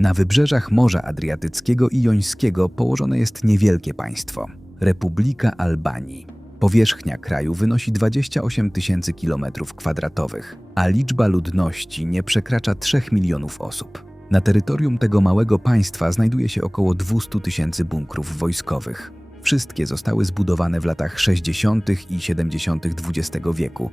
Na wybrzeżach Morza Adriatyckiego i Jońskiego położone jest niewielkie państwo Republika Albanii. Powierzchnia kraju wynosi 28 tysięcy kilometrów kwadratowych, a liczba ludności nie przekracza 3 milionów osób. Na terytorium tego małego państwa znajduje się około 200 tysięcy bunkrów wojskowych. Wszystkie zostały zbudowane w latach 60. i 70. XX wieku,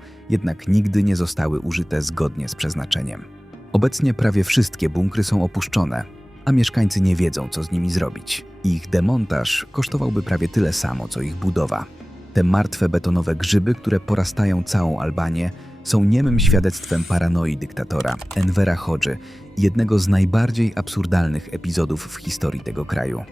jednak nigdy nie zostały użyte zgodnie z przeznaczeniem. Obecnie prawie wszystkie bunkry są opuszczone, a mieszkańcy nie wiedzą, co z nimi zrobić. Ich demontaż kosztowałby prawie tyle samo, co ich budowa. Te martwe betonowe grzyby, które porastają całą Albanię, są niemym świadectwem paranoi dyktatora Envera Hodży, jednego z najbardziej absurdalnych epizodów w historii tego kraju.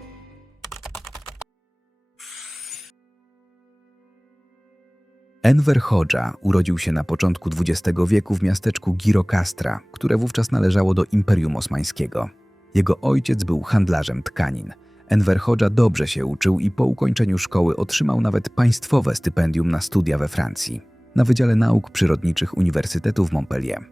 Enver Hoxha urodził się na początku XX wieku w miasteczku Girokastra, które wówczas należało do Imperium Osmańskiego. Jego ojciec był handlarzem tkanin. Enver Hoxha dobrze się uczył i po ukończeniu szkoły otrzymał nawet państwowe stypendium na studia we Francji, na Wydziale Nauk Przyrodniczych Uniwersytetu w Montpellier.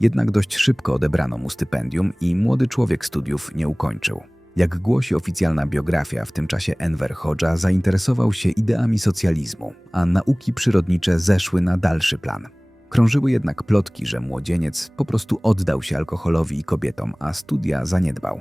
Jednak dość szybko odebrano mu stypendium i młody człowiek studiów nie ukończył. Jak głosi oficjalna biografia, w tym czasie Enver Hoxha zainteresował się ideami socjalizmu, a nauki przyrodnicze zeszły na dalszy plan. Krążyły jednak plotki, że młodzieniec po prostu oddał się alkoholowi i kobietom, a studia zaniedbał.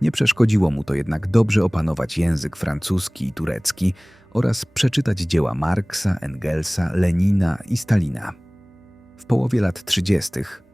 Nie przeszkodziło mu to jednak dobrze opanować język francuski i turecki oraz przeczytać dzieła Marksa, Engelsa, Lenina i Stalina. W połowie lat 30.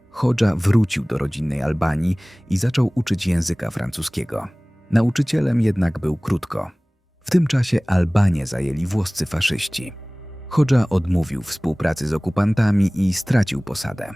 Hoxha wrócił do rodzinnej Albanii i zaczął uczyć języka francuskiego. Nauczycielem jednak był krótko. W tym czasie Albanię zajęli włoscy faszyści. Hoxha odmówił współpracy z okupantami i stracił posadę.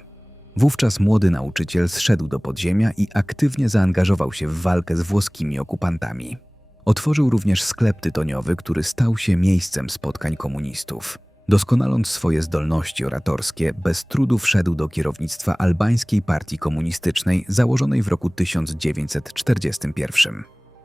Wówczas młody nauczyciel zszedł do podziemia i aktywnie zaangażował się w walkę z włoskimi okupantami. Otworzył również sklep tytoniowy, który stał się miejscem spotkań komunistów. Doskonaląc swoje zdolności oratorskie, bez trudu wszedł do kierownictwa albańskiej partii komunistycznej założonej w roku 1941.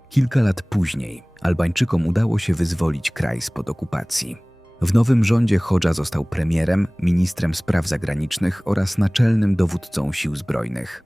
Kilka lat później Albańczykom udało się wyzwolić kraj spod okupacji. W nowym rządzie Hoxha został premierem, ministrem spraw zagranicznych oraz naczelnym dowódcą sił zbrojnych.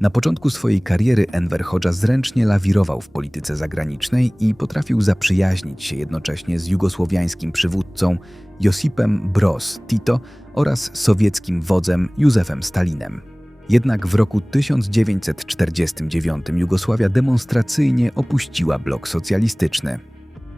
Na początku swojej kariery Enver Hoxha zręcznie lawirował w polityce zagranicznej i potrafił zaprzyjaźnić się jednocześnie z jugosłowiańskim przywódcą Josipem Broz Tito oraz sowieckim wodzem Józefem Stalinem. Jednak w roku 1949 Jugosławia demonstracyjnie opuściła blok socjalistyczny.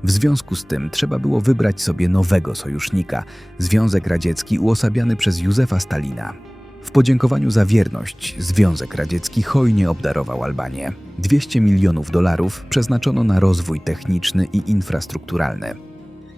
W związku z tym trzeba było wybrać sobie nowego sojusznika Związek Radziecki uosabiany przez Józefa Stalina. W podziękowaniu za wierność Związek Radziecki hojnie obdarował Albanię. 200 milionów dolarów przeznaczono na rozwój techniczny i infrastrukturalny.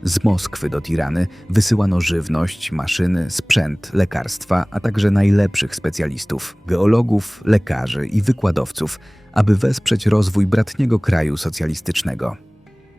Z Moskwy do Tirany wysyłano żywność, maszyny, sprzęt, lekarstwa, a także najlepszych specjalistów geologów, lekarzy i wykładowców, aby wesprzeć rozwój bratniego kraju socjalistycznego.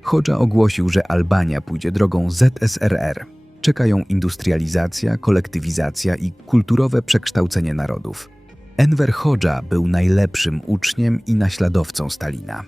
Hoxha ogłosił, że Albania pójdzie drogą ZSRR. Czekają industrializacja, kolektywizacja i kulturowe przekształcenie narodów. Enver Hoxha był najlepszym uczniem i naśladowcą Stalina.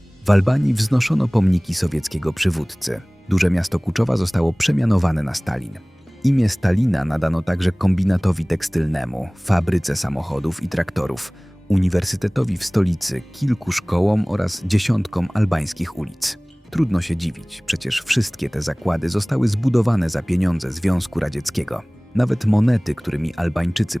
W Albanii wznoszono pomniki sowieckiego przywódcy. Duże miasto Kuczowa zostało przemianowane na Stalin. Imię Stalina nadano także kombinatowi tekstylnemu, fabryce samochodów i traktorów, uniwersytetowi w stolicy, kilku szkołom oraz dziesiątkom albańskich ulic. Trudno się dziwić, przecież wszystkie te zakłady zostały zbudowane za pieniądze Związku Radzieckiego. Nawet monety, którymi Albańczycy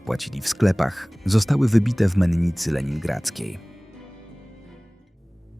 płacili w sklepach, zostały wybite w mennicy leningradzkiej.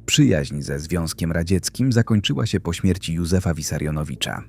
Przyjaźń ze Związkiem Radzieckim zakończyła się po śmierci Józefa Wisarionowicza.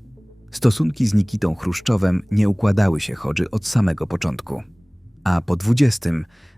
Stosunki z Nikitą Chruszczowem nie układały się Chodży od samego początku. A po 20.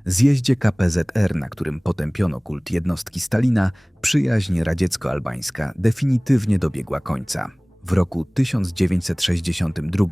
zjeździe KPZR, na którym potępiono kult jednostki Stalina, przyjaźń radziecko-albańska definitywnie dobiegła końca. W roku 1962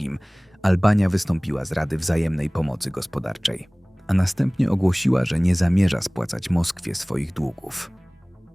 Albania wystąpiła z Rady Wzajemnej Pomocy Gospodarczej, a następnie ogłosiła, że nie zamierza spłacać Moskwie swoich długów.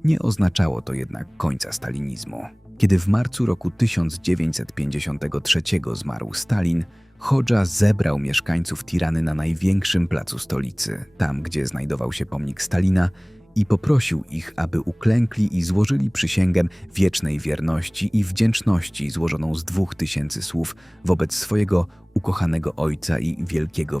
Nie oznaczało to jednak końca stalinizmu. Kiedy w marcu roku 1953 zmarł Stalin, Hoxha zebrał mieszkańców Tirany na największym placu stolicy, tam gdzie znajdował się pomnik Stalina, i poprosił ich, aby uklękli i złożyli przysięgę wiecznej wierności i wdzięczności złożoną z dwóch tysięcy słów wobec swojego ukochanego ojca i wielkiego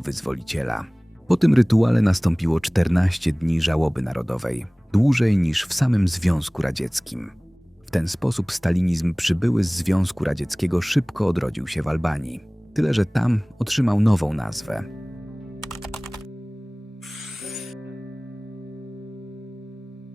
wyzwoliciela. Po tym rytuale nastąpiło 14 dni żałoby narodowej, dłużej niż w samym Związku Radzieckim. W ten sposób stalinizm przybyły z Związku Radzieckiego szybko odrodził się w Albanii. Tyle, że tam otrzymał nową nazwę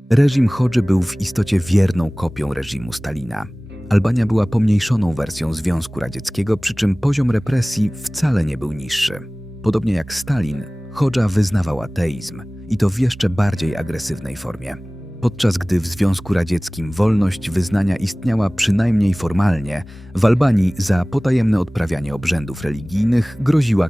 Reżim Hodży był w istocie wierną kopią reżimu Stalina. Albania była pomniejszoną wersją Związku Radzieckiego, przy czym poziom represji wcale nie był niższy. Podobnie jak Stalin, Hodża wyznawał ateizm i to w jeszcze bardziej agresywnej formie. Podczas gdy w Związku Radzieckim wolność wyznania istniała przynajmniej formalnie, w Albanii za potajemne odprawianie obrzędów religijnych groziła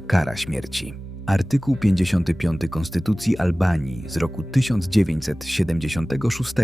kara śmierci. Artykuł 55 Konstytucji Albanii z roku 1976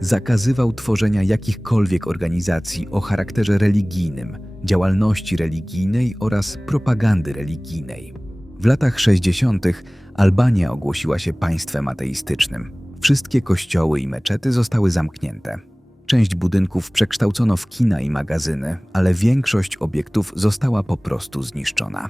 zakazywał tworzenia jakichkolwiek organizacji o charakterze religijnym, działalności religijnej oraz propagandy religijnej. W latach 60. Albania ogłosiła się państwem ateistycznym. Wszystkie kościoły i meczety zostały zamknięte. Część budynków przekształcono w kina i magazyny, ale większość obiektów została po prostu zniszczona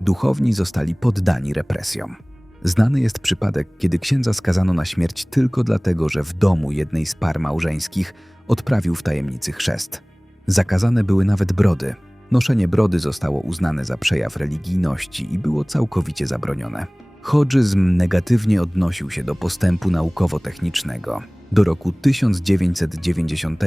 duchowni zostali poddani represjom. Znany jest przypadek, kiedy księdza skazano na śmierć tylko dlatego, że w domu jednej z par małżeńskich odprawił w tajemnicy chrzest. Zakazane były nawet brody. Noszenie brody zostało uznane za przejaw religijności i było całkowicie zabronione. Hodżyzm negatywnie odnosił się do postępu naukowo-technicznego. Do roku 1990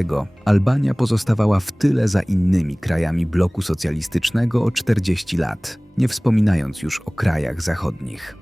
Albania pozostawała w tyle za innymi krajami bloku socjalistycznego o 40 lat, nie wspominając już o krajach zachodnich.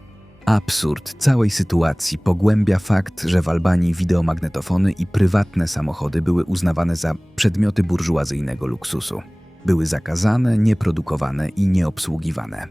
Absurd całej sytuacji pogłębia fakt, że w Albanii wideomagnetofony i prywatne samochody były uznawane za przedmioty burżuazyjnego luksusu. Były zakazane, nieprodukowane i nieobsługiwane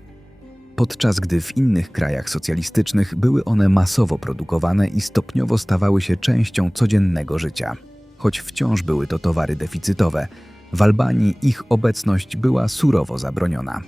podczas gdy w innych krajach socjalistycznych były one masowo produkowane i stopniowo stawały się częścią codziennego życia. Choć wciąż były to towary deficytowe, w Albanii ich obecność była surowo zabroniona.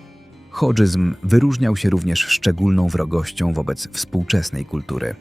Hodżyzm wyróżniał się również szczególną wrogością wobec współczesnej kultury.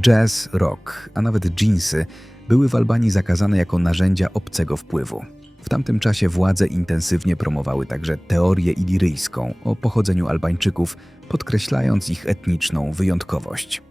Jazz, rock, a nawet jeansy były w Albanii zakazane jako narzędzia obcego wpływu. W tamtym czasie władze intensywnie promowały także teorię iliryjską o pochodzeniu Albańczyków, podkreślając ich etniczną wyjątkowość.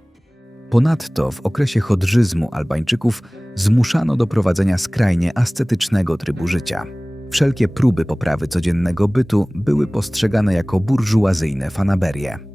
Ponadto w okresie chodrzyzmu Albańczyków zmuszano do prowadzenia skrajnie ascetycznego trybu życia. Wszelkie próby poprawy codziennego bytu były postrzegane jako burżuazyjne fanaberie.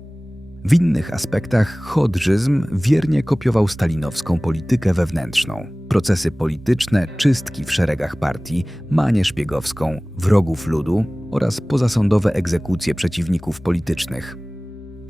W innych aspektach chodrzyzm wiernie kopiował stalinowską politykę wewnętrzną. Procesy polityczne, czystki w szeregach partii, manię szpiegowską, wrogów ludu oraz pozasądowe egzekucje przeciwników politycznych.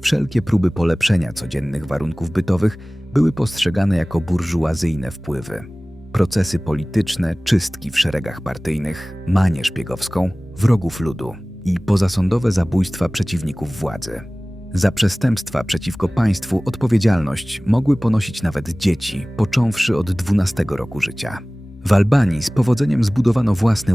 Wszelkie próby polepszenia codziennych warunków bytowych były postrzegane jako burżuazyjne wpływy. Procesy polityczne, czystki w szeregach partyjnych, manię szpiegowską, wrogów ludu i pozasądowe zabójstwa przeciwników władzy. Za przestępstwa przeciwko państwu odpowiedzialność mogły ponosić nawet dzieci, począwszy od 12 roku życia. W Albanii z powodzeniem zbudowano własny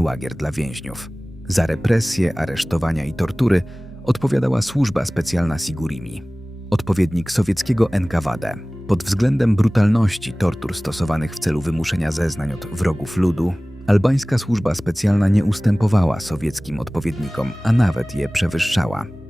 łagier dla więźniów. Za represje, aresztowania i tortury odpowiadała służba specjalna Sigurimi, odpowiednik sowieckiego NKWD. Pod względem brutalności tortur stosowanych w celu wymuszenia zeznań od wrogów ludu, albańska służba specjalna nie ustępowała sowieckim odpowiednikom, a nawet je przewyższała.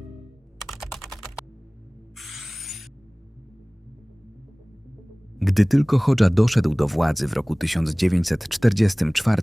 Gdy tylko Hodża doszedł do władzy w roku 1944,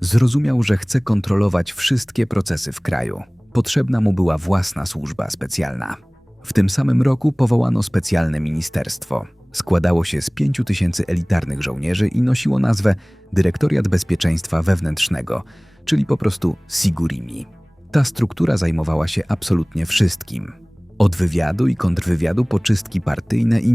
zrozumiał, że chce kontrolować wszystkie procesy w kraju. Potrzebna mu była własna służba specjalna. W tym samym roku powołano specjalne ministerstwo. Składało się z pięciu tysięcy elitarnych żołnierzy i nosiło nazwę Dyrektoriat Bezpieczeństwa Wewnętrznego, czyli po prostu Sigurimi. Ta struktura zajmowała się absolutnie wszystkim. Od wywiadu i kontrwywiadu po czystki partyjne i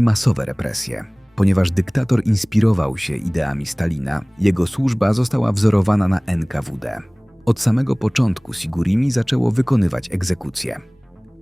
masowe represje. Ponieważ dyktator inspirował się ideami Stalina, jego służba została wzorowana na NKWD. Od samego początku Sigurimi zaczęło wykonywać egzekucje.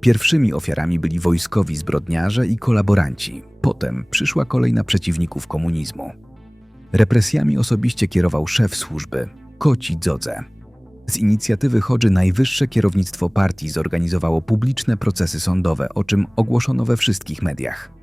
Pierwszymi ofiarami byli wojskowi zbrodniarze i kolaboranci. Potem przyszła kolej na przeciwników komunizmu. Represjami osobiście kierował szef służby, Koci Dzodze. Z inicjatywy Chodży najwyższe kierownictwo partii zorganizowało publiczne procesy sądowe, o czym ogłoszono we wszystkich mediach.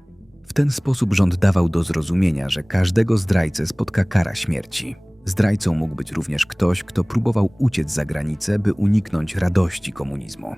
Ten sposób rząd dawał do zrozumienia, że każdego zdrajcę spotka kara śmierci. Zdrajcą mógł być również ktoś, kto próbował uciec za granicę, by uniknąć radości komunizmu.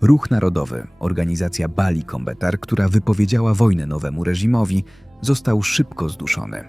Ruch Narodowy, organizacja Bali Kombetar, która wypowiedziała wojnę nowemu reżimowi, został szybko zduszony.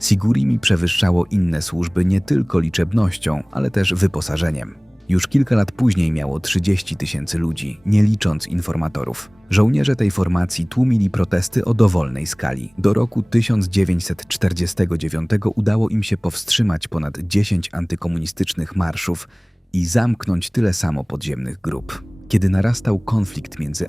Sigurimi przewyższało inne służby nie tylko liczebnością, ale też wyposażeniem. Już kilka lat później miało 30 tysięcy ludzi, nie licząc informatorów. Żołnierze tej formacji tłumili protesty o dowolnej skali. Do roku 1949 udało im się powstrzymać ponad 10 antykomunistycznych marszów i zamknąć tyle samo podziemnych grup. Kiedy narastał konflikt między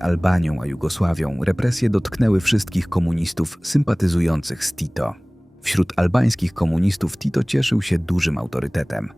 Albanią a Jugosławią, represje dotknęły wszystkich komunistów sympatyzujących z Tito. Wśród albańskich komunistów Tito cieszył się dużym autorytetem,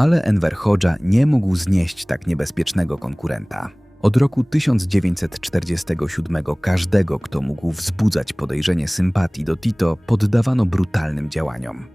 ale Enver Hoxha nie mógł znieść tak niebezpiecznego konkurenta. Od roku 1947 każdego, kto mógł wzbudzać podejrzenie sympatii do Tito, poddawano brutalnym działaniom.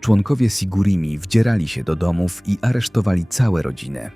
Członkowie Sigurimi wdzierali się do domów i aresztowali całe rodziny.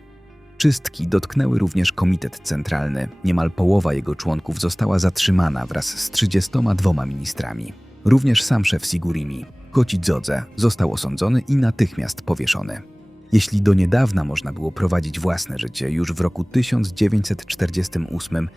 Czystki dotknęły również Komitet Centralny. Niemal połowa jego członków została zatrzymana wraz z 32 ministrami. Również sam szef Sigurimi, Kocidzodze, został osądzony i natychmiast powieszony. Jeśli do niedawna można było prowadzić własne życie, już w roku 1948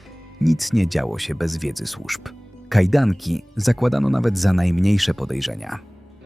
nic nie działo się bez wiedzy służb. Kajdanki zakładano nawet za najmniejsze podejrzenia.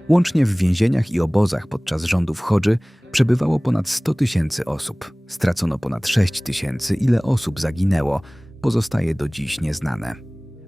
Łącznie w więzieniach i obozach podczas rządów Chodży przebywało ponad 100 tysięcy osób. Stracono ponad 6 tysięcy, ile osób zaginęło, pozostaje do dziś nieznane.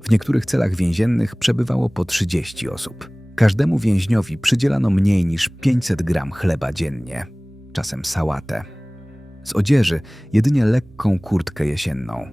W niektórych celach więziennych przebywało po 30 osób. Każdemu więźniowi przydzielano mniej niż 500 gram chleba dziennie, czasem sałatę. Z odzieży jedynie lekką kurtkę jesienną.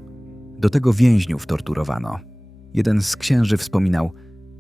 Do tego więźniów torturowano. Jeden z księży wspominał,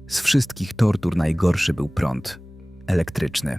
z wszystkich tortur najgorszy był prąd elektryczny.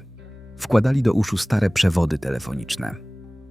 Wkładali do uszu stare przewody telefoniczne.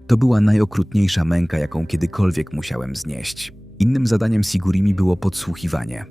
To była najokrutniejsza męka, jaką kiedykolwiek musiałem znieść. Innym zadaniem Sigurimi było podsłuchiwanie.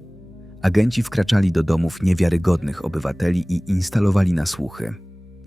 Agenci wkraczali do domów niewiarygodnych obywateli i instalowali nasłuchy.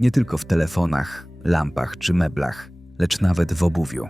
Nie tylko w telefonach, lampach czy meblach, lecz nawet w obuwiu.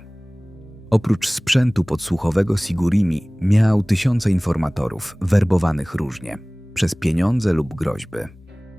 Oprócz sprzętu podsłuchowego Sigurimi miał tysiące informatorów, werbowanych różnie, przez pieniądze lub groźby.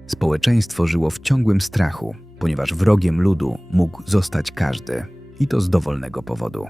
Społeczeństwo żyło w ciągłym strachu, ponieważ wrogiem ludu mógł zostać każdy, i to z dowolnego powodu.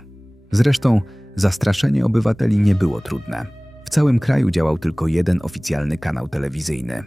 Zresztą zastraszenie obywateli nie było trudne. W całym kraju działał tylko jeden oficjalny kanał telewizyjny.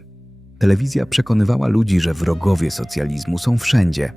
Telewizja przekonywała ludzi, że wrogowie socjalizmu są wszędzie,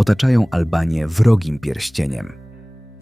otaczają Albanię wrogim pierścieniem.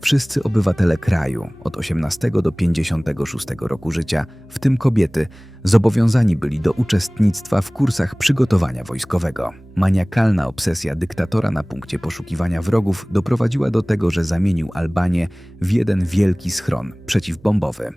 Wszyscy obywatele kraju od 18 do 56 roku życia, w tym kobiety, zobowiązani byli do uczestnictwa w kursach przygotowania wojskowego. Maniakalna obsesja dyktatora na punkcie poszukiwania wrogów doprowadziła do tego, że zamienił Albanię w jeden wielki schron przeciwbombowy.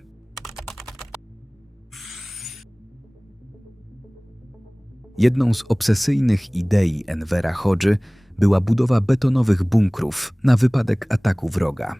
Jedną z obsesyjnych idei Envera Hodży była budowa betonowych bunkrów na wypadek ataku wroga.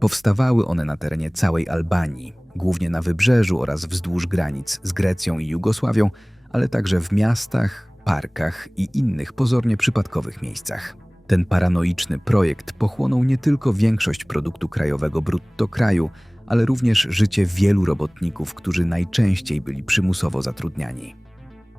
Powstawały one na terenie całej Albanii, głównie na wybrzeżu oraz wzdłuż granic z Grecją i Jugosławią, ale także w miastach, parkach i innych pozornie przypadkowych miejscach. Ten paranoiczny projekt pochłonął nie tylko większość produktu krajowego brutto kraju, ale również życie wielu robotników, którzy najczęściej byli przymusowo zatrudniani.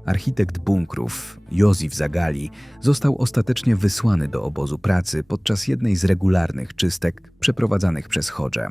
Architekt bunkrów, Józef Zagali, został ostatecznie wysłany do obozu pracy podczas jednej z regularnych czystek przeprowadzanych przez Hodże.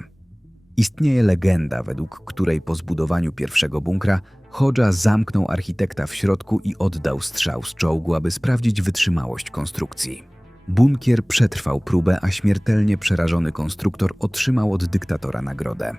Istnieje legenda, według której po zbudowaniu pierwszego bunkra Hodża zamknął architekta w środku i oddał strzał z czołgu, aby sprawdzić wytrzymałość konstrukcji. Bunkier przetrwał próbę, a śmiertelnie przerażony konstruktor otrzymał od dyktatora nagrodę.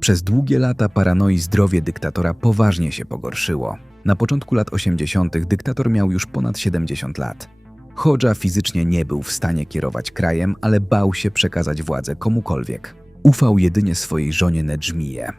Przez długie lata paranoi zdrowie dyktatora poważnie się pogorszyło. Na początku lat 80. dyktator miał już ponad 70 lat. Hodża fizycznie nie był w stanie kierować krajem, ale bał się przekazać władzę komukolwiek. Ufał jedynie swojej żonie Nedżmije.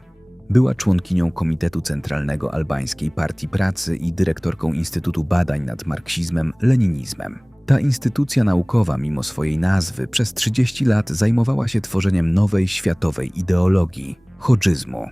Była członkinią Komitetu Centralnego Albańskiej Partii Pracy i dyrektorką Instytutu Badań nad Marksizmem, Leninizmem. Ta instytucja naukowa, mimo swojej nazwy, przez 30 lat zajmowała się tworzeniem nowej światowej ideologii hodżyzmu.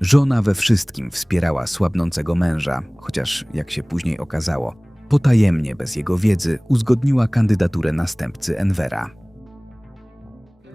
Żona we wszystkim wspierała słabnącego męża, chociaż, jak się później okazało, potajemnie bez jego wiedzy uzgodniła kandydaturę następcy Envera.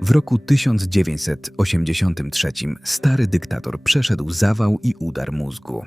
W roku 1983 stary dyktator przeszedł zawał i udar mózgu.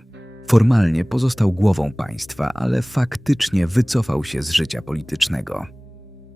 Formalnie pozostał głową państwa, ale faktycznie wycofał się z życia politycznego.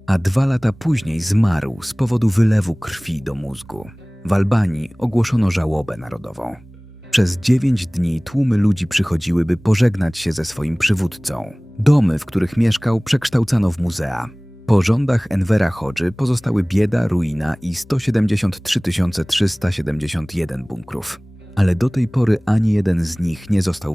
A dwa lata później zmarł z powodu wylewu krwi do mózgu. W Albanii ogłoszono żałobę narodową. Przez dziewięć dni tłumy ludzi przychodziły, by pożegnać się ze swoim przywódcą. Domy, w których mieszkał, przekształcano w muzea. Po rządach Envera Hodży pozostały bieda, ruina i 173 371 bunkrów. Ale do tej pory ani jeden z nich nie został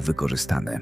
wykorzystany.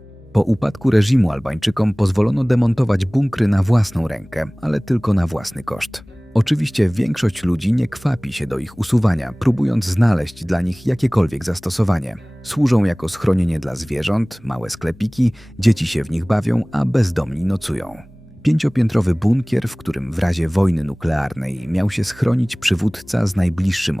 Po upadku reżimu Albańczykom pozwolono demontować bunkry na własną rękę, ale tylko na własny koszt. Oczywiście większość ludzi nie kwapi się do ich usuwania, próbując znaleźć dla nich jakiekolwiek zastosowanie. Służą jako schronienie dla zwierząt, małe sklepiki, dzieci się w nich bawią, a bezdomni nocują. Pięciopiętrowy bunkier, w którym w razie wojny nuklearnej miał się schronić przywódca z najbliższym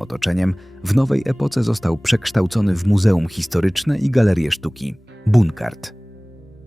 otoczeniem, w nowej epoce został przekształcony w muzeum historyczne i galerię sztuki. Bunkart.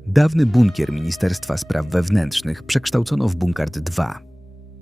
Dawny bunkier Ministerstwa Spraw Wewnętrznych przekształcono w Bunkart II.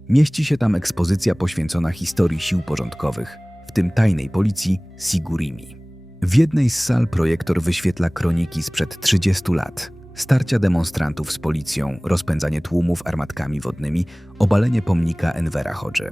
Mieści się tam ekspozycja poświęcona historii sił porządkowych, w tym tajnej policji Sigurimi. W jednej z sal projektor wyświetla kroniki sprzed 30 lat. Starcia demonstrantów z policją, rozpędzanie tłumów armatkami wodnymi, obalenie pomnika Envera Hodży.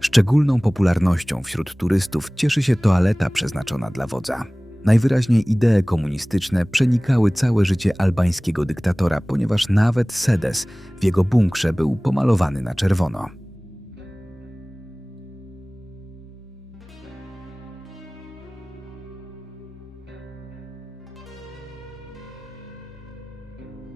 Szczególną popularnością wśród turystów cieszy się toaleta przeznaczona dla wodza. Najwyraźniej idee komunistyczne przenikały całe życie albańskiego dyktatora, ponieważ nawet sedes w jego bunkrze był pomalowany na czerwono.